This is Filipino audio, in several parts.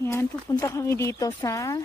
Ayan, pupunta kami dito sa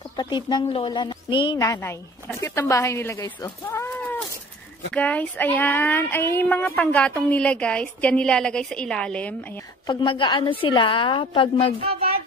kapatid ng lola na- ni nanay. Ang ng bahay nila guys, oh. Ah! Guys, ayan. Ay, mga panggatong nila guys. Diyan nilalagay sa ilalim. Ayan. Pag mag-ano sila, pag mag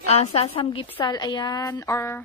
uh, sa samgipsal, ayan, or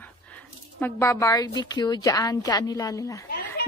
magba-barbecue, diyan, diyan nila nila.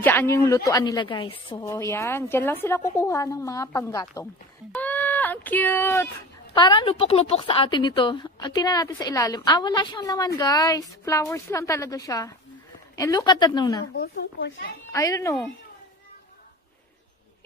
Diyan yung lutuan nila guys. So, ayan. Diyan lang sila kukuha ng mga panggatong. Ah, cute! Parang lupok-lupok sa atin ito. Ah, tingnan natin sa ilalim. Ah, wala siyang laman, guys. Flowers lang talaga siya. And look at that, Nuna. Busog po siya. I don't know.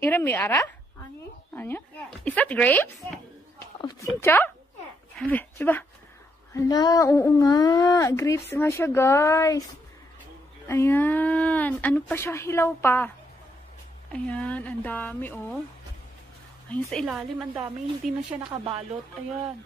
Iram, may ara? Ano? Ano? Is that grapes? Yeah. Oh, sincha? Yeah. Sabi, diba? Hala, oo nga. Grapes nga siya, guys. Ayan. Ano pa siya? Hilaw pa. Ayan, ang dami, oh. Ayun, sa ilalim, ang dami. Hindi na siya nakabalot. Ayan.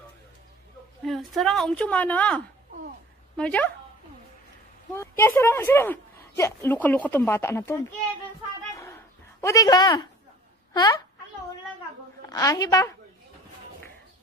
Ayan. Sarang nga, umtsuma na. Oo. Marja? Yeah, sarang nga, sarang Yeah, luka-luka tong bata na to. Okay. Uti ka. Ha? Ano, ulang ako. Ah, hiba.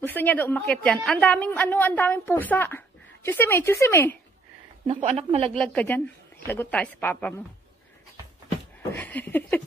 Gusto niya daw umakit yan. Ang daming, ano, ang daming pusa. Chusime, chusime. Naku, anak, malaglag ka dyan. Lagot tayo sa papa mo.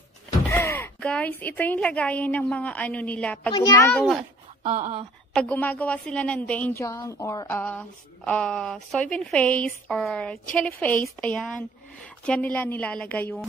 Guys, ito yung lagayan ng mga ano nila. Pag gumagawa, uh, uh, pag gumagawa sila ng doenjang or uh, uh, soybean face or chili face, ayan. Diyan nila nilalagay yung...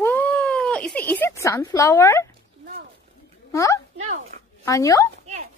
wow! Is it, is it sunflower? No. Huh? No. Anyo? Yes.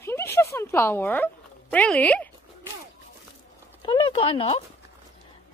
Hindi siya sunflower? Really? No. Talaga, anak?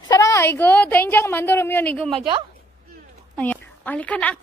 Sara nga, igo, doenjang mandoro mo yun, igo, maja? Hmm. Ayan. Alika na,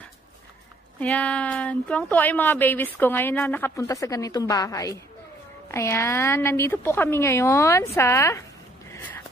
Ayan. Tuwang-tuwa yung mga babies ko. Ngayon lang nakapunta sa ganitong bahay. Ayan. Nandito po kami ngayon sa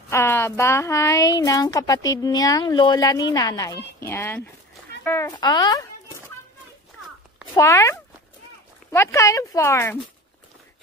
ah, bahay ng kapatid niyang lola ni nanay. Ayan. Ah? Farm? What kind of farm?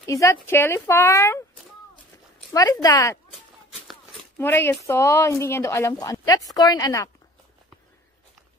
Is that chili farm? What is that? Morayoso. Hindi niya daw alam kung ano. That's corn, anak.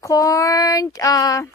Corn, uh,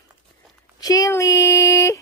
chili,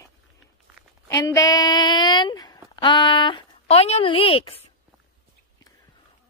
and then, uh, onion leeks.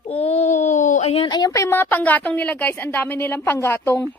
Oh, ayan. Ayan pa yung mga panggatong nila, guys. Ang dami nilang panggatong.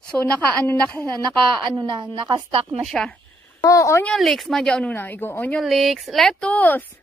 So, naka, ano, naka, naka, ano na, naka-stack na siya. Oh, onion leeks. Madya, ano na. Igo, onion leeks. Lettuce.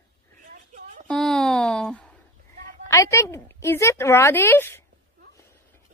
Oh. I think, is it radish?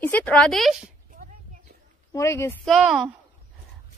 Is it radish? Moragesо.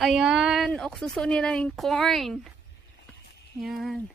Ayan, oksuso nila yung corn. Ayan.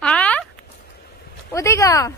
Ah? Udiga.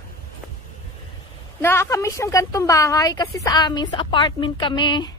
Nakakamiss yung gantong bahay kasi sa amin, sa apartment kami.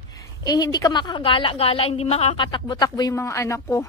Eh, hindi ka makakagala-gala, hindi makakatakbo-takbo yung mga anak ko.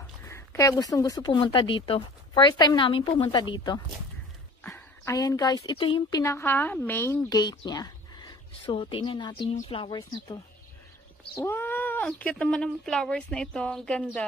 Kaya gustong gusto pumunta dito. First time namin pumunta dito. Ayan guys, ito yung pinaka main gate niya. So, tingnan natin yung flowers na to. Wow! Ang cute naman ng flowers na ito. Ang ganda.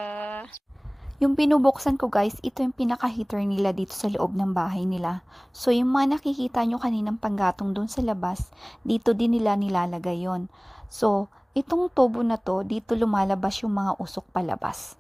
Yung binubuksan ko guys, ito yung pinaka-heater nila dito sa loob ng bahay nila. So, yung mga nakikita nyo kaninang panggatong doon sa labas, dito din nila nilalagay yon. So, itong tubo na to, dito lumalabas yung mga usok palabas.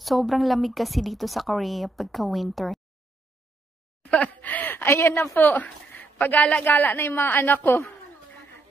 Sobrang lamig kasi dito sa Korea pagka winter. Ayan na po. Pagala-gala na yung mga anak ko.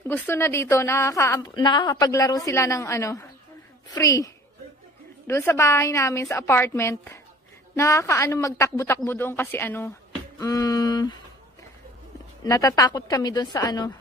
Gusto na dito, nakaka nakakapaglaro sila ng ano, free. Doon sa bahay namin, sa apartment, nakakaano magtakbo-takbo doon kasi ano, um, natatakot kami doon sa ano,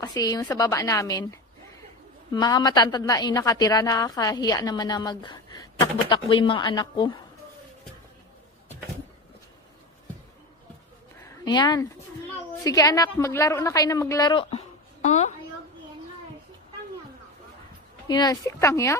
kasi yung sa baba namin, mga matantanda yung nakatira, nakakahiya naman na magtakbo-takbo yung mga anak ko. Ayan. Sige anak, maglaro na kayo na maglaro. Oh? 아, 여기 옛날에 식당이었나 봐. Yun na, siktang ya.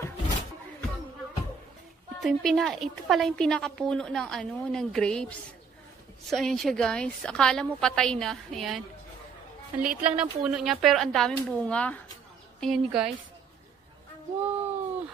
Ito yung pina, ito pala yung pinakapuno ng ano, ng grapes. So ayan siya guys. Akala mo patay na. Ayan. Ang liit lang ng puno niya pero ang daming bunga. Ayan guys. Wow.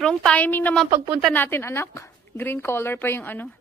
Wrong timing naman pagpunta natin anak. Green color pa yung ano.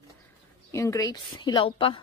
Yung grapes. Hilaw pa.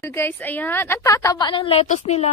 So guys, ayan. Ang tataba ng lettuce nila.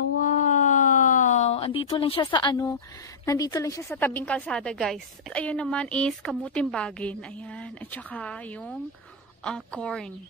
Wow. Andito lang siya sa ano. Nandito lang siya sa tabing kalsada guys. At ayun naman is kamuting bagin. Ayan. At saka yung uh, corn.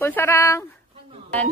Kung sarang.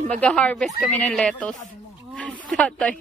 Mag-harvest kami ng lettuce. Tatay.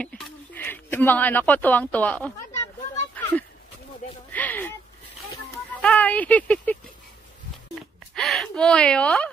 yung mga anak ko tuwang-tuwa. Oh. Hi. Buhay oh.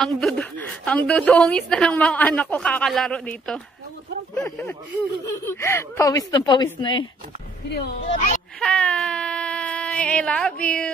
Ang dudo, ang dudungis na ng mga anak ko kakalaro dito. pawis na pawis na eh. Hi! I love you!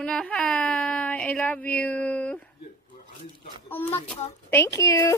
Una, hi! I love you! 엄마 거. Thank you!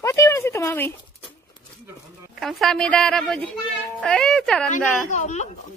What do you want to say to mommy? 감사합니다, 할아버지. 에이, 아니 잘한다. 이거 엄마 거.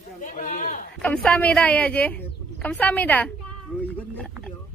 감사합니다, 해야지. Kamsamida.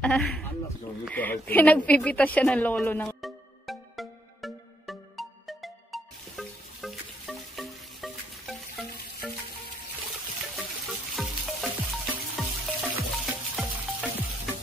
Nagpipita siya ng lolo ng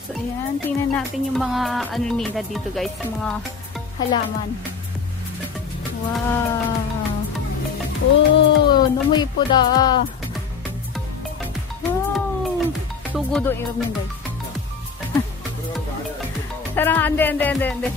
So ayan, tingnan natin yung mga ano nila dito guys, mga halaman. Wow. Oh, numuy po da. Wow. Sugo do irap nun guys. Tara, ande, ande, ande, ande.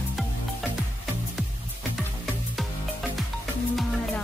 Yung mga.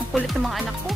Ang kulit ng mga anak ko.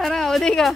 Tara, o, di ka.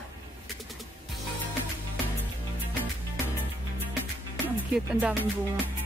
Ang cute, ang daming bunga.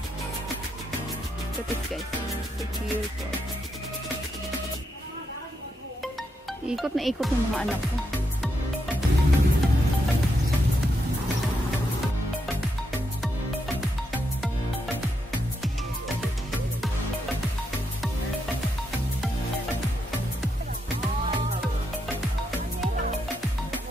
Look guys. So cute. Ikot na ikot yung mga anak ko.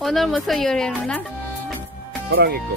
오늘 무슨 요리를 나? 사랑이 거.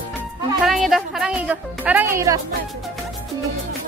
사랑이다, 사랑이가, 사랑이다.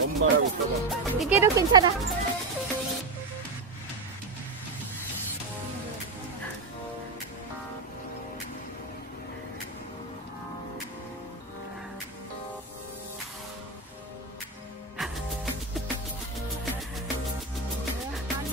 엄마랑 있어봐. 이게도 괜찮아.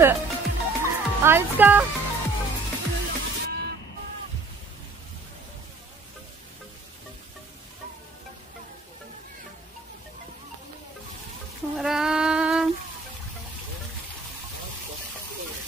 아, let's go.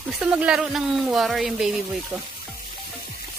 Gusto maglaro ng water yung baby boy ko.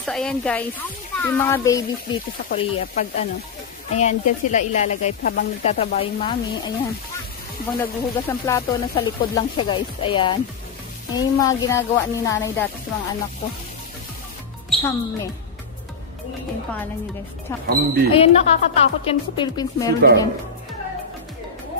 So, ayan guys, yung mga babies dito sa Korea, pag ano, ayan, dyan sila ilalagay habang nagtatrabaho yung mami, ayan. Habang naghuhugas ng plato, nasa likod lang siya guys, ayan. Yan yung mga ginagawa ni nanay dati sa mga anak ko. Chamme. Yan yung pangalan niya guys. Cham- 담비. Ayan, nakakatakot yan sa Philippines. Meron Sudal. din yan.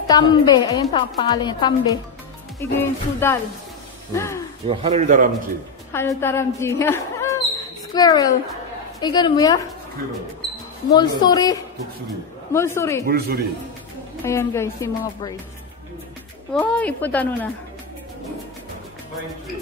Tambe. Ayan pa pangalan niya. Tambe. Ito yung sudal. 이거 하늘 다람쥐. Halutaramji. Squirrel. 이거는 뭐야? 몰소리. 독수리. 몰소리. 물수리. Ayan guys, yung mga birds. Wow, ipod ano na.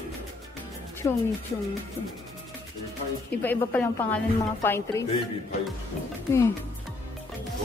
Chungi, chungi, chungi. Iba-iba pa lang pangalan ng mga pine trees. 베이비 파이. Hmm.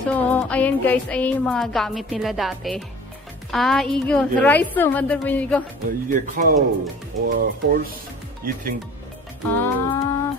So, ayan guys, ay yung mga gamit nila dati. Ah, igo. Yeah. Rice, mandar po yun igo. 어, 이게 cow or horse eating 그 Ah,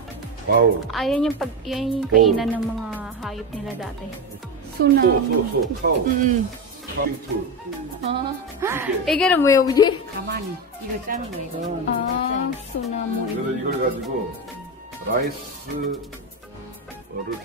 바울. ayan yung, pag, yan yung kainan ng mga hayop nila dati. Suna. 소, 소, 소, cow. Mm. 샤핑 툴. 아, 이게는 뭐예요, 우지? 가만히 이거 짜는 거 이거. 아, 소나무. 그래서 이걸 가지고 라이스를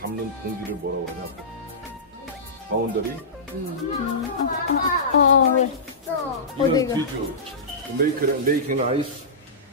담는 봉지를 뭐라고 하냐? 바운더리? 어, 왜? 또 이건 어디가? 뒤주. Make, making rice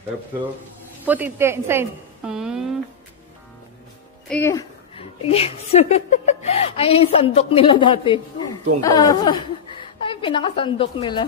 after Put it inside. 음. 이게, 이게, 수- ay, yung sandok nila dati. 똥 Ah, 바가지. ay, pinakasandok nila.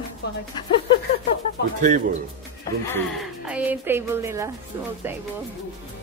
그 테이블, 룸 테이블. Ay, yung table nila. Small table.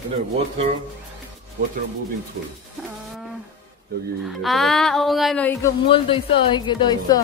그다음에 워터, 워터 무빙 툴. Ah. 여기 Ah, oo nga no, igo muldo iso, igo do iso.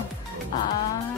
Ah.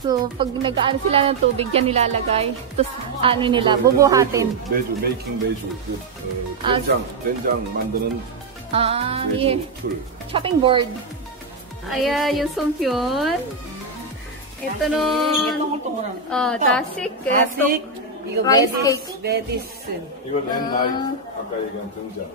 So, pag nag-ano sila ng tubig, yan nilalagay. Tapos, ano nila, bubuhatin. 매주, 메이킹 매주. 그, 어, 아. 된장, 된장 만드는 Ah, yeah. 매주 툴. Chopping board. Ayan, yung sumpion. Ito nun, oh, dasik. 가식 이거 라이스 메디스 메디슨. 이건 앤라이트, 아까 얘기한 등장.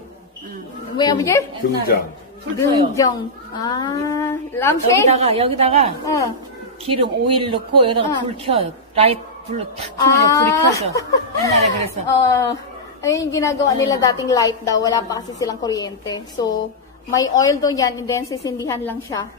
뭐야, 뭐지? 등장. 등정. Ah, lamse? 여기다가 여기다가 Oh. 기름 오일 넣고 여기다가 아. 불 켜요. 라이트 불로 탁 켜면 아. 불이 켜져. 옛날에 그래서. Uh, ayun yung ginagawa nila dating light daw. Wala pa kasi silang kuryente. So, may oil doon yan and then sisindihan lang siya.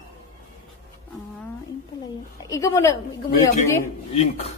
Ah, yun pala yun. Igo mo na, igo mo na, Buji. 메이킹 잉크.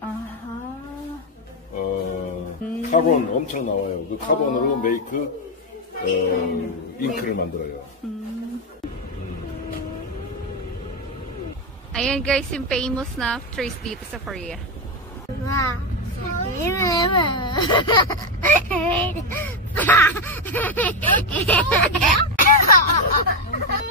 Aha. 어, 카본 엄청 나와요. 그 카본으로 메이크, 어, 잉크를 만들어요. Ayan guys, yung famous na trees dito sa Korea. 와.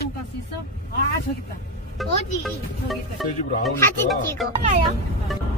돈가스 있어? 아 저기 있다. 어디? 저기 있다. 새 집으로 사진 아오니까 찍어. 가요.